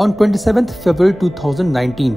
On 27th February 2019,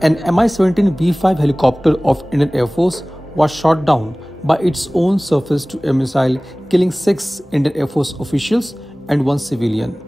an Mi-17 V5 helicopter of Indian Air Force was shot down by its own surface-to-air missile, killing six Indian Air Force officials and one civilian.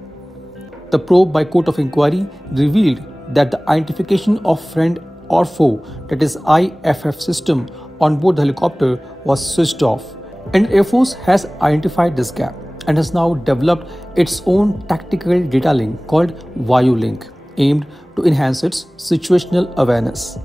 The probe by Court of Inquiry revealed that the identification of friend or foe, that is IFF system, on board the helicopter was switched off. Indian Air Force has identified this gap and has now developed its own tactical data link called VayuLink, aimed to enhance its situational awareness.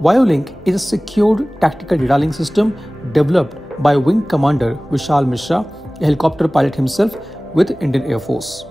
VayuLink is a secured tactical data link system developed by Wing Commander Vishal Mishra, a helicopter pilot himself with Indian Air Force.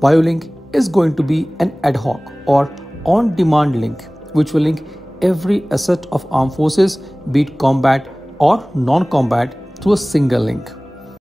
VayuLink is going to be an ad hoc or on-demand link which will link every asset of armed forces, be it combat or non-combat, through a single link.